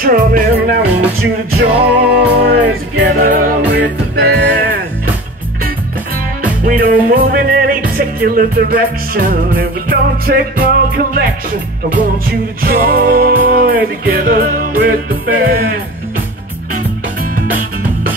drumming. I want you to join together with the band. We don't move in any particular direction, and we don't take no collection. I want you to join together with the band.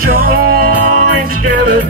Join together.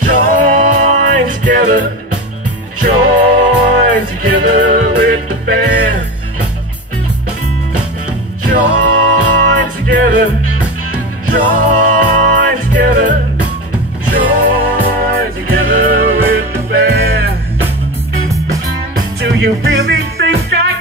Join together.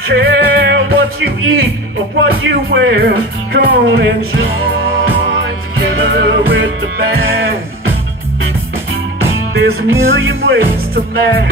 Care what you eat or what you wear? Come on and join together with the band. There's a million ways to laugh.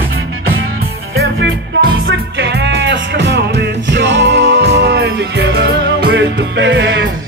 Everyone's a gas. Come on and join together with the band.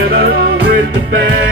Together with the band.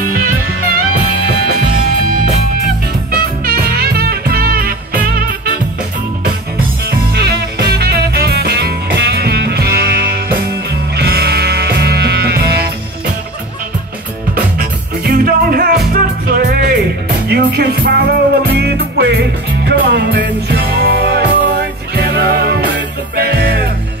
You can follow or lead the way. Come on and join together with the band.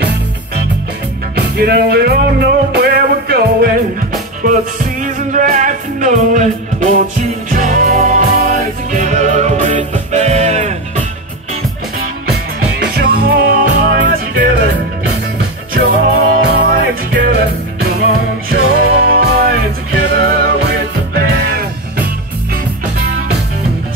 You know, we don't know where we're going, but season's right for knowing.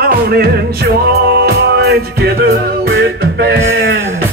On and join together with the band.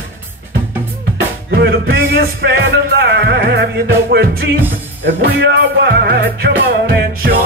We're the biggest band alive. You know we're deep and we are wide. Come on and join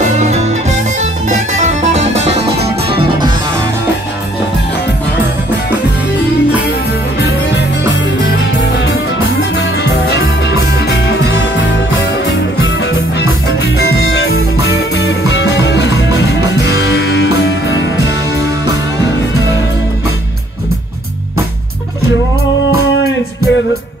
together.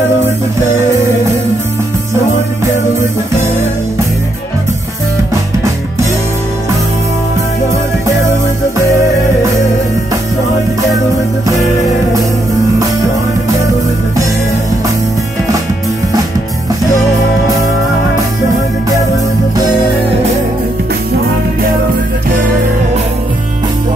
together with the day.